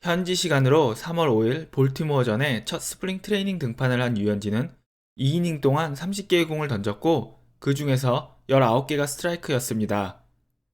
현지 시간으로 3월 5일 볼티모어전에 첫 스프링 트레이닝 등판을 한 류현진은 2이닝 동안 30개의 공을 던졌고 그 중에서 19개가 스트라이크였습니다.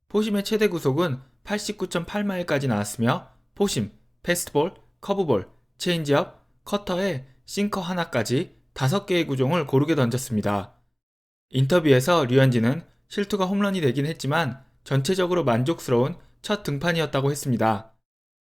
포심의 최대 구속은 89.8마일까지 나왔으며 포심, 패스트볼, 커브볼, 체인지업, 커터에 싱커 하나까지 5개의 구종을 고르게 던졌습니다. 인터뷰에서 류현진은 실투가 홈런이 되긴 했지만 전체적으로 만족스러운 첫 등판이었다고 했습니다.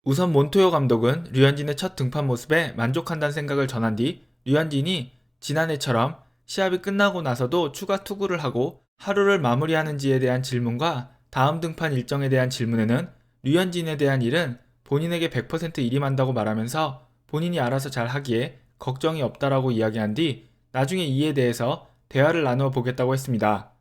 우선 몬토요 감독은 류현진의 첫 등판 모습에 만족한다는 생각을 전한 뒤 류현진이 지난해처럼 시합이 끝나고 나서도 추가 투구를 하고 하루를 마무리하는지에 대한 질문과 다음 등판 일정에 대한 질문에는 류현진에 대한 일은 본인에게 100% 일임한다고 말하면서 본인이 알아서 잘 하기에 걱정이 없다라고 이야기한 뒤 나중에 이에 대해서 대화를 나누어 보겠다고 했습니다.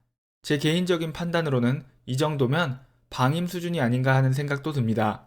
제 개인적인 판단으로는 이 정도면 방임 수준이 아닌가 하는 생각도 듭니다.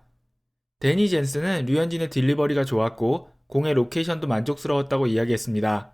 데니 젠스는 류현진의 딜리버리가 좋았고 공의 로케이션도 만족스러웠다고 이야기했습니다.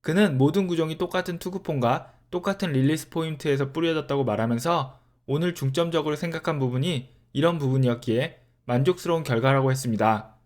그는 모든 구종이 똑같은 투구폰과 똑같은 릴리스 포인트에서 뿌려졌다고 말하면서 오늘 중점적으로 생각한 부분이 이런 부분이었기에 만족스러운 결과라고 했습니다.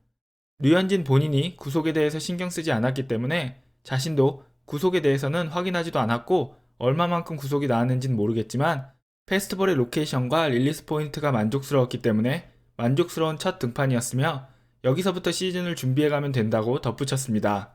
류현진 본인이 구속에 대해서 신경 쓰지 않았기 때문에 자신도 구속에 대해서는 확인하지도 않았고 얼마만큼 구속이 나왔는지는 모르겠지만 페스티벌의 로케이션과 릴리스 포인트가 만족스러웠기 때문에 만족스러운 첫 등판이었으며 여기서부터 시즌을 준비해가면 된다고 덧붙였습니다.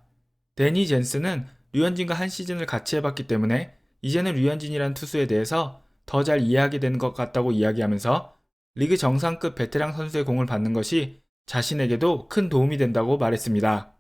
데니 젠스는 류현진과 한 시즌을 같이 해봤기 때문에 이제는 류현진이란 투수에 대해서 더 잘 이해하게 되는 것 같다고 이야기하면서 리그 정상급 베테랑 선수의 공을 받는 것이 자신에게도 큰 도움이 된다고 말했습니다.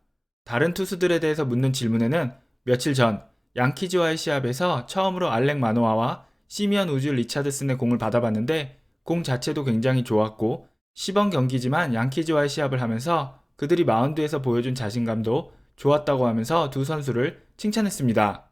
다른 투수들에 대해서 묻는 질문에는 며칠 전 양키즈와의 시합에서 처음으로 알렉 마노아와 시미언 우즈 리차드슨의 공을 받아봤는데 공 자체도 굉장히 좋았고 시범 경기지만 양키즈와의 시합을 하면서 그들이 마운드에서 보여준 자신감도 좋았다고 하면서 두 선수를 칭찬했습니다.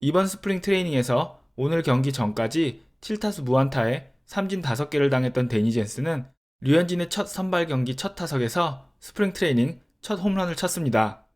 이번 스프링 트레이닝에서 오늘 경기 전까지 7타수 무안타에 삼진 5개를 당했던 데니 젠스는 류현진의 첫 선발 경기 첫 타석에서 스프링 트레이닝 첫 홈런을 쳤습니다.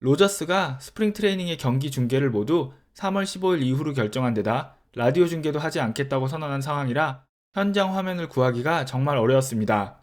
로저스가 스프링 트레이닝의 경기 중계를 모두 3월 15일 이후로 결정한 데다 라디오 중계도 하지 않겠다고 선언한 상황이라 현장 화면을 구하기가 정말 어려웠습니다.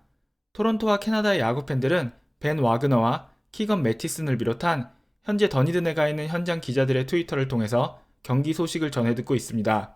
토론토와 캐나다의 야구 팬들은 벤 와그너와 키건 매티슨을 비롯한 현재 더니든에 가 있는 현장 기자들의 트위터를 통해서 경기 소식을 전해 듣고 있습니다.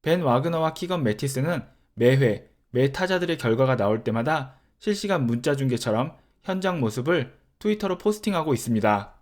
벤 와그너와 키건 매티슨은 매회 매 타자들의 결과가 나올 때마다 실시간 문자 중계처럼 현장 모습을 트위터로 포스팅하고 있습니다.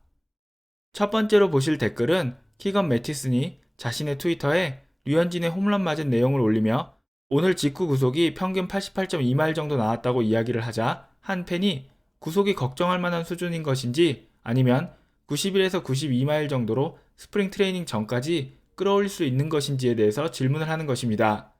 첫 번째로 보실 댓글은 키건 매티슨이 자신의 트위터에 류현진의 홈런 맞은 내용을 올리며 오늘 직구 구속이 평균 88.2마일 정도 나왔다고 이야기를 하자 한 팬이 구속이 걱정할 만한 수준인 것인지 아니면 91에서 92마일 정도로 스프링 트레이닝 전까지 끌어올릴 수 있는 것인지에 대해서 질문을 하는 것입니다.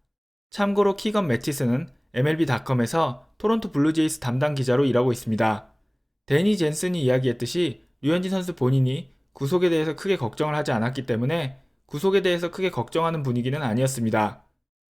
참고로 키건 매티스는 MLB.com에서 토론토 블루제이스 담당 기자로 일하고 있습니다. 데니 젠슨이 이야기했듯이 류현진 선수 본인이 구속에 대해서 크게 걱정을 하지 않았기 때문에 구속에 대해서 크게 걱정하는 분위기는 아니었습니다.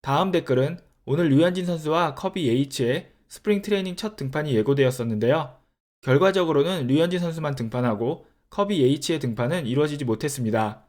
다음 댓글은 오늘 류현진 선수와 커비 H의 스프링 트레이닝 첫 등판이 예고되었었는데요. 결과적으로는 류현진 선수만 등판하고 커비 H의 등판은 이루어지지 못했습니다.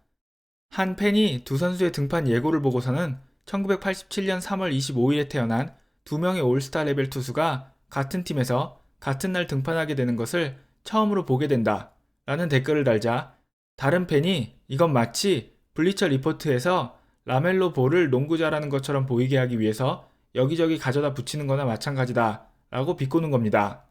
한 팬이 두 선수의 등판 예고를 보고서는 1987년 3월 25일에 태어난 두 명의 올스타 레벨 투수가 같은 팀에서 같은 날 등판하게 되는 것을 처음으로 보게 된다. 라는 댓글을 달자 다른 팬이 이건 마치 블리처 리포트에서 라멜로 볼을 농구 잘하는 것처럼 보이게 하기 위해서 여기저기 가져다 붙이는 거나 마찬가지다 라고 비꼬는 겁니다.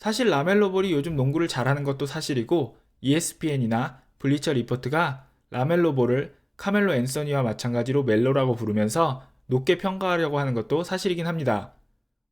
사실 라멜로 볼이 요즘 농구를 잘하는 것도 사실이고 ESPN이나 블리처 리포트가 라멜로 볼을 카멜로 앤서니와 마찬가지로 멜로라고 부르면서 높게 평가하려고 하는 것도 사실이긴 합니다.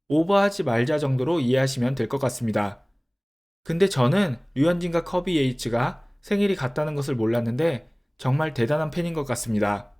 오버하지 말자 정도로 이해하시면 될 것 같습니다. 근데 저는 류현진과 커비 H가 생일이 같다는 것을 몰랐는데 정말 대단한 팬인 것 같습니다.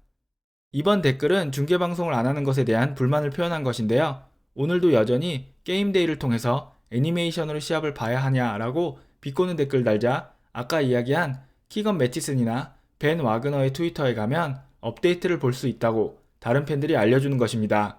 이번 댓글은 중계방송을 안 하는 것에 대한 불만을 표현한 것인데요. 오늘도 여전히 게임데이를 통해서 애니메이션으로 시합을 봐야 하냐라고 비꼬는 댓글 달자 아까 이야기한 키건 매티슨이나 벤 와그너의 트위터에 가면 업데이트를 볼 수 있다고 다른 팬들이 알려주는 것입니다.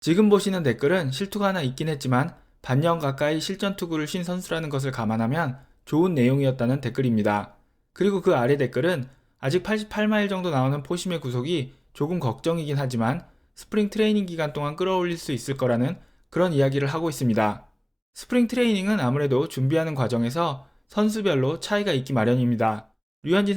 지금 보시는 댓글은 실투가 하나 있긴 했지만 반년 가까이 실전 투구를 쉰 선수라는 것을 감안하면 좋은 내용이었다는 댓글입니다. 그리고 그 아래 댓글은 아직 88마일 정도 나오는 포심의 구속이 조금 걱정이긴 하지만 스프링 트레이닝 기간 동안 끌어올릴 수 있을 거라는 그런 이야기를 하고 있습니다. 스프링 트레이닝은 아무래도 준비하는 과정에서 선수별로 차이가 있기 마련입니다. 류현진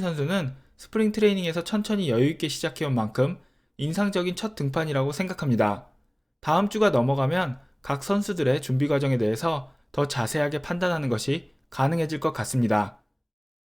선수는 스프링 트레이닝에서 천천히 여유있게 시작해온 만큼 인상적인 첫 등판이라고 생각합니다. 다음 주가 넘어가면 각 선수들의 준비 과정에 대해서 더 자세하게 판단하는 것이 가능해질 것 같습니다.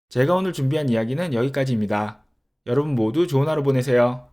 제가 오늘 준비한 이야기는 여기까지입니다. 여러분 모두 좋은 하루 보내세요.